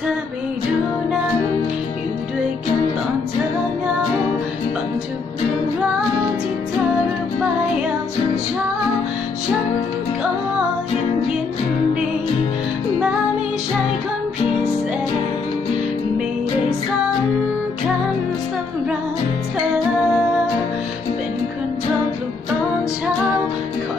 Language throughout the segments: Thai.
ธอไปดูนั้นอยู่ด้วยกันตอนเธอเหงาฟังทุกเรื่องราวที่เธอระบไปเอาจนเช้าฉันก็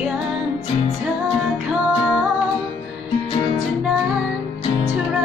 อย่างที่เธอขอจะนานเท่าไร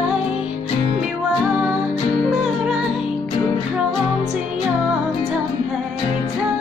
ไม่ว่าเมื่อไรก็พร้อมจะยอมทำให้เธอ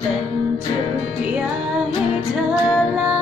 เป็นทุกอยางให้เธอลา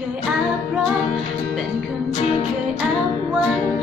เคยแอบรักเป็นคนที่เคยแอบหวัง